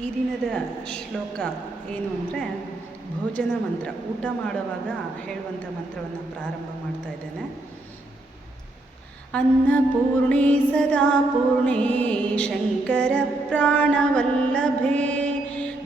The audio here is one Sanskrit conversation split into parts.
ಈ ದಿನದ ಶ್ಲೋಕ ಏನು ಅಂದರೆ, ಭೋಜನ ಮಂತ್ರ, ಊಟ ಮಾಡುವಾಗ ಹೇಳುವಂಥ ಮಂತ್ರವನ್ನು ಪ್ರಾರಂಭ ಮಾಡ್ತಾ ಇದ್ದೇನೆ. ಅನ್ನಪೂರ್ಣೆ ಸದಾ ಪೂರ್ಣೆ, ಶಂಕರ ಪ್ರಾಣವಲ್ಲಭೆ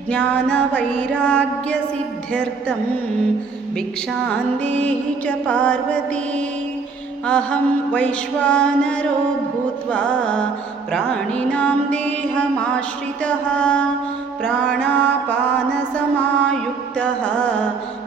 ಜ್ಞಾನವೈರಾಗ್ಯ ಸಿದ್ಧರ್ಥಂ, ಭಿಕ್ಷಾಂದೇಹಿ ಚ ಪಾರ್ವತಿ. अहं वैश्वानरो भूत्वा प्राणिनां देहमाश्रितः प्राणापानसमायुक्तः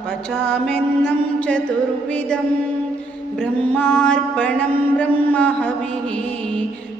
पचाम्यन्नं चतुर्विधं ब्रह्मार्पणं ब्रह्महविः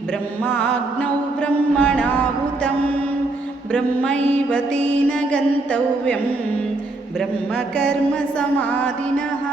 ब्रह्माग्नौ ब्रह्मणाहुतं ब्रह्मैव तेन गन्तव्यं ब्रह्मकर्मसमाधिनः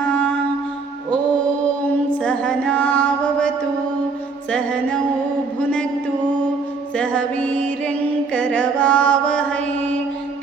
सहनाववतु सहनौ भुनक्तु सह वीर्यङ्करवावहै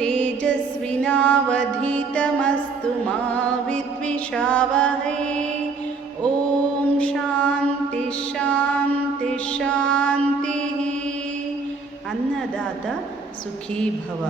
तेजस्विनावधीतमस्तु मा विद्विषावहै ॐ ಶಾಂತಿ ಶಾಂತಿ ಶಾಂತಿ ಅನ್ನದಾತ ಸುಖೀ ಭವ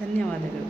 ಧನ್ಯವಾದಗಳು